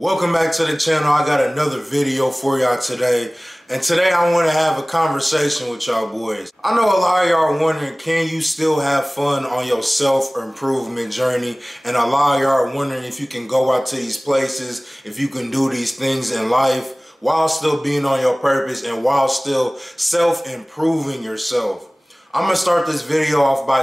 Welcome back to the channel. I got another video for y'all today. And today I want to have a conversation with y'all boys. I know a lot of y'all are wondering, can you still have fun on your self-improvement journey? And a lot of y'all are wondering if you can go out to these places, if you can do these things in life while still being on your purpose and while still self-improving yourself. I'm gonna start this video off by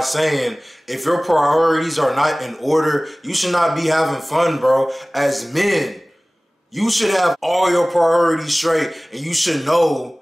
saying if your priorities are not in order, you should not be having fun, bro. As men, you should have all your priorities straight and you should know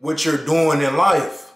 what you're doing in life.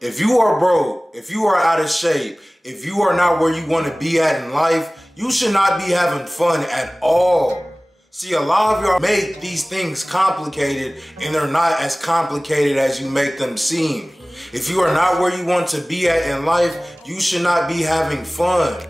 If you are broke, if you are out of shape, if you are not where you want to be at in life, you should not be having fun at all. See, a lot of y'all make these things complicated and they're not as complicated as you make them seem. If you are not where you want to be at in life, you should not be having fun.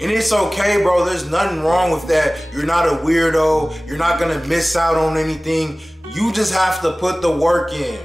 And it's okay, bro. There's nothing wrong with that. You're not a weirdo. You're not gonna miss out on anything. You just have to put the work in.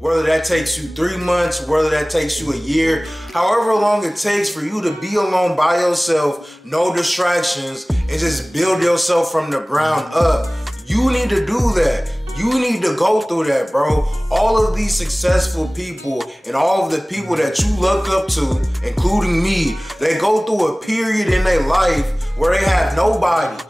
Whether that takes you three months, whether that takes you a year, however long it takes for you to be alone by yourself, no distractions, and just build yourself from the ground up. You need to do that. You need to go through that, bro. All of these successful people and all of the people that you look up to, including me, they go through a period in their life where they have nobody.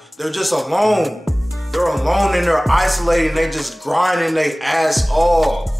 They're just alone. They're alone and they're isolated and they just grinding their ass off.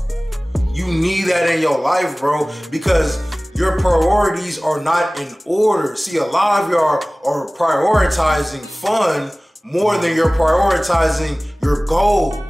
You need that in your life, bro, because your priorities are not in order. See, a lot of y'all are prioritizing fun more than you're prioritizing your goals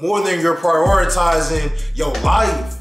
more than you're prioritizing your life.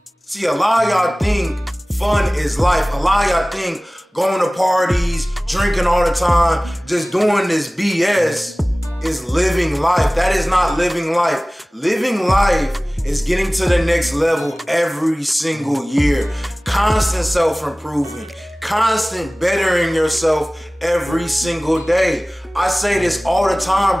See, a lot of y'all think fun is life. A lot of y'all think going to parties, drinking all the time, just doing this BS is living life. That is not living life. Living life is getting to the next level every single year. Constant self-improving, constant bettering yourself every single day. I say this all the time,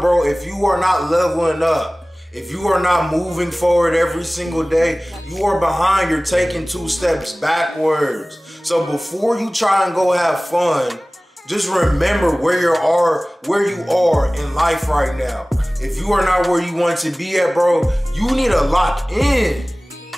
bro. If you are not leveling up, if you are not moving forward every single day, you are behind. You're taking two steps backwards. So before you try and go have fun, just remember where you are, where you are in life right now. If you are not where you want to be at, bro, you need to lock in.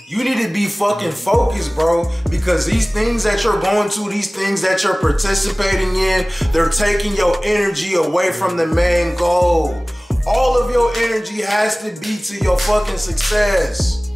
You need to be fucking focused, bro, because these things that you're going to, these things that you're participating in, they're taking your energy away from the main goal. All of your energy has to be to your fucking success.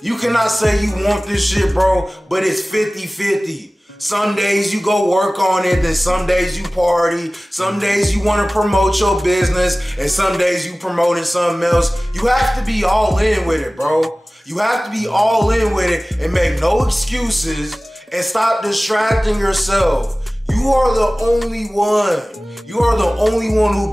You cannot say you want this shit, bro, but it's 50-50. Some days you go work on it, then some days you party. Some days you want to promote your business, and some days you promoting something else. You have to be all in with it, bro. You have to be all in with it and make no excuses and stop distracting yourself. You are the only one. You are the only one who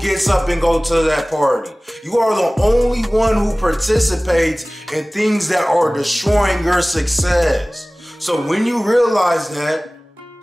gets up and go to that party. You are the only one who participates in things that are destroying your success. So when you realize that,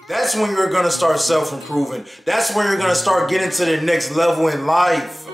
that's when you're gonna start self-improving. That's when you're gonna start getting to the next level in life.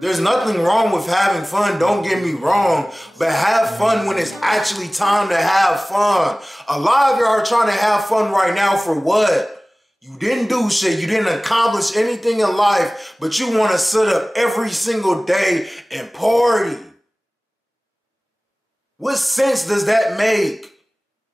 There's nothing wrong with having fun, don't get me wrong, but have fun when it's actually time to have fun. A lot of y'all are trying to have fun right now for what? You didn't do shit, you didn't accomplish anything in life, but you want to sit up every single day and party. What sense does that make?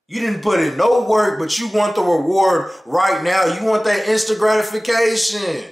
You didn't put in no work, but you want the reward right now. You want that instant gratification.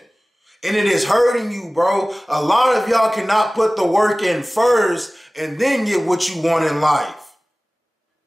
And it is hurting you, bro. A lot of y'all cannot put the work in first and then get what you want in life.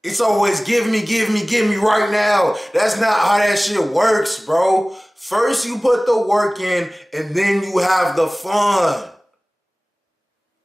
It's always give me, give me, give me right now. That's not how that shit works, bro. First you put the work in and then you have the fun.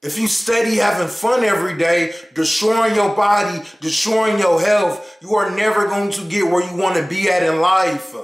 If you steady having fun every day, destroying your body, destroying your health, you are never going to get where you want to be at in life.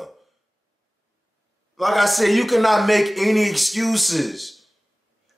Like I said, you cannot make any excuses.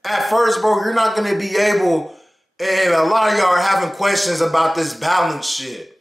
At first, bro, you're not going to be able, and a lot of y'all are having questions about this balance shit.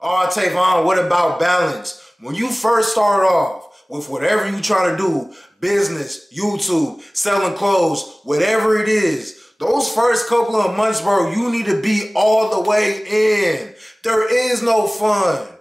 Oh, Tavon, what about balance? When you first start off with whatever you trying to do, business, YouTube, selling clothes, whatever it is, those first couple of months, bro, you need to be all the way in. There is no fun.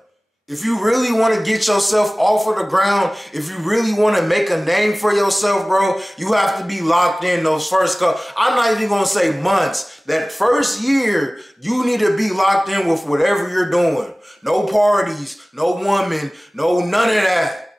If you really want to get yourself off of the ground, if you really want to make a name for yourself, bro, you have to be locked in those first couple. I'm not even going to say months. That first year, you need to be locked in with whatever you're doing. No parties, no woman, no none of that.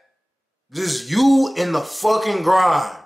Just you in the fucking grind.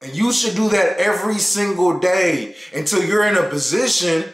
And you should do that every single day until you're in a position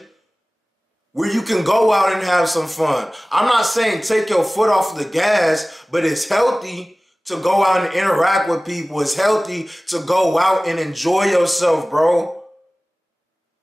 where you can go out and have some fun. I'm not saying take your foot off the gas, but it's healthy to go out and interact with people. It's healthy to go out and enjoy yourself, bro.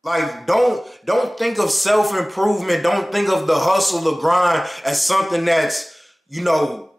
Like don't don't think of self-improvement, don't think of the hustle, the grind as something that's, you know,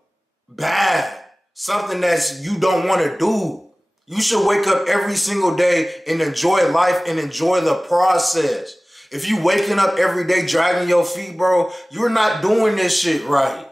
bad, something that's you don't want to do. You should wake up every single day and enjoy life and enjoy the process. If you waking up every day dragging your feet, bro, you're not doing this shit right.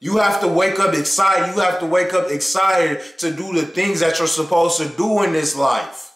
You have to wake up excited. You have to wake up excited to do the things that you're supposed to do in this life.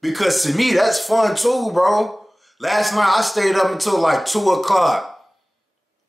Because to me, that's fun too, bro. Last night, I stayed up until like 2 o'clock.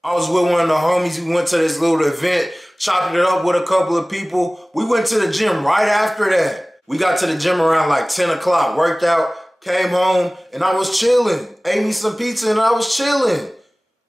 I was with one of the homies. We went to this little event, chopping it up with a couple of people. We went to the gym right after that. We got to the gym around like 10 o'clock, worked out, Came home and I was chilling. Ate me some pizza and I was chilling.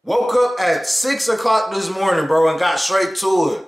Woke up at 6 o'clock this morning, bro, and got straight to it.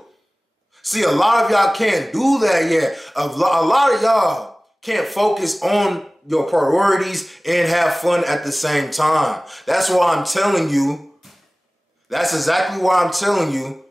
See, a lot of y'all can't do that yet. A, lo a lot of y'all can't focus on your priorities and have fun at the same time. That's why I'm telling you, that's exactly why I'm telling you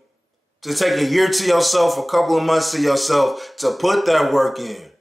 to take a year to yourself, a couple of months to yourself, to put that work in.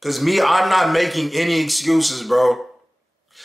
Because me, I'm not making any excuses, bro.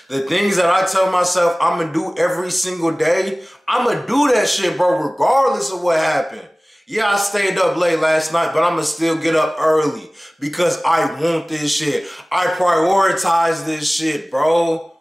The things that I tell myself I'm to do every single day, I'm to do that shit, bro, regardless of what happened. Yeah, I stayed up late last night, but I'm to still get up early because I want this shit. I prioritize this shit, bro.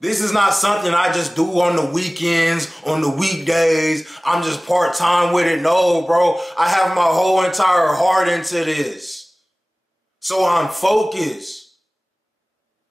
This is not something I just do on the weekends, on the weekdays. I'm just part-time with it. No, bro. I have my whole entire heart into this. So I'm focused.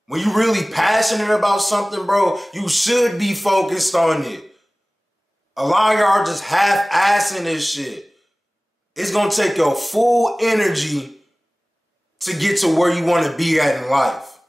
When you really passionate about something, bro, you should be focused on it. A lot of y'all just half-assing this shit. It's gonna take your full energy to get to where you want to be at in life.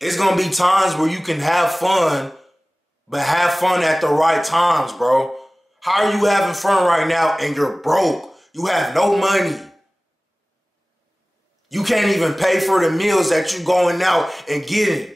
It's gonna be times where you can have fun, but have fun at the right times, bro. How are you having fun right now and you're broke? You have no money. You can't even pay for the meals that you going out and getting.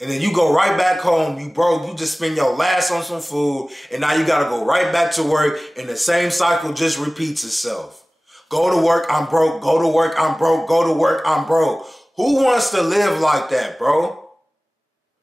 And then you go right back home, you broke, you just spend your last on some food, and now you gotta go right back to work, and the same cycle just repeats itself. Go to work, I'm broke, go to work, I'm broke, go to work, I'm broke. Who wants to live like that, bro?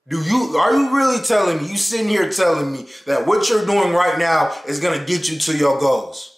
Do you are you really telling me, you sitting here telling me that what you're doing right now is gonna get you to your goals?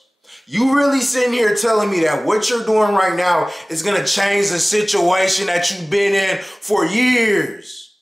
You really sitting here telling me that what you're doing right now is going to change the situation that you've been in for years.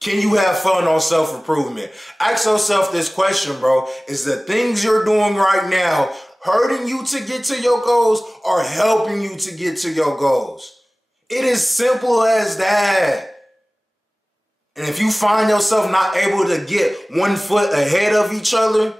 Can you have fun on self-improvement? Ask yourself this question, bro. Is the things you're doing right now hurting you to get to your goals or helping you to get to your goals? It is simple as that. And if you find yourself not able to get one foot ahead of each other,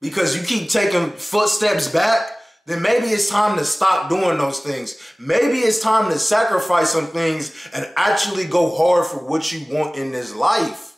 because you keep taking footsteps back, then maybe it's time to stop doing those things. Maybe it's time to sacrifice some things and actually go hard for what you want in this life.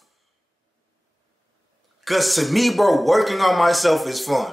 Because to me, bro, working on myself is fun.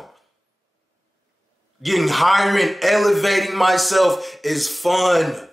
Getting higher and elevating myself is fun.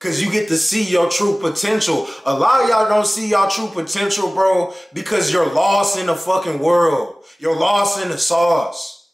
Cause you get to see your true potential. A lot of y'all don't see y'all true potential, bro, because you're lost in the fucking world. You're lost in the sauce.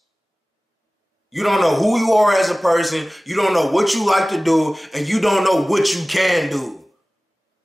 You don't know who you are as a person. You don't know what you like to do, and you don't know what you can do.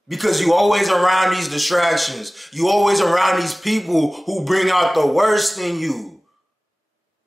Because you always around these distractions. You always around these people who bring out the worst in you.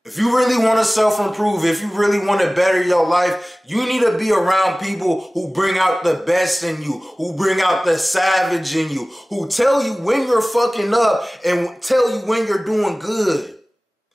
If you really want to self-improve, if you really want to better your life, you need to be around people who bring out the best in you, who bring out the savage in you, who tell you when you're fucking up and tell you when you're doing good.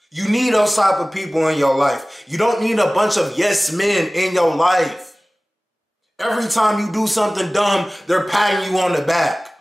You need those type of people in your life. You don't need a bunch of yes men in your life. Every time you do something dumb, they're patting you on the back.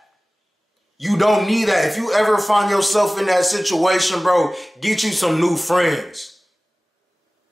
You don't need that. If you ever find yourself in that situation, bro, get you some new friends.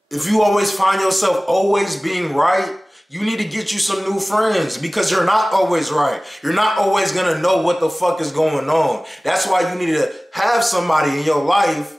If you always find yourself always being right, you need to get you some new friends because you're not always right. You're not always going to know what the fuck is going on. That's why you need to have somebody in your life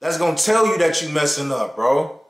that's going to tell you that you're messing up, bro.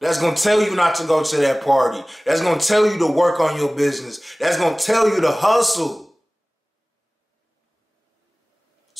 That's going to tell you not to go to that party. That's going to tell you to work on your business. That's going to tell you to hustle.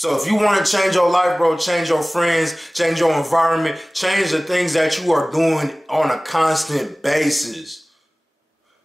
So if you want to change your life, bro, change your friends, change your environment, change the things that you are doing on a constant basis.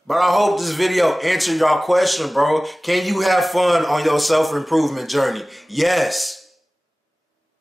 But I hope this video answered y'all question, bro. Can you have fun on your self-improvement journey? Yes.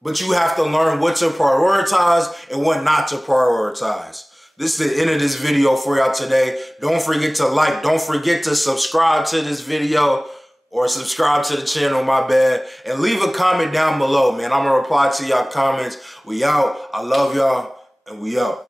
But you have to learn what to prioritize and what not to prioritize. This is the end of this video for y'all today. Don't forget to like, don't forget to subscribe to this video or subscribe to the channel, my bad. And leave a comment down below, man. I'm gonna reply to y'all comments. We out. I love y'all and we out.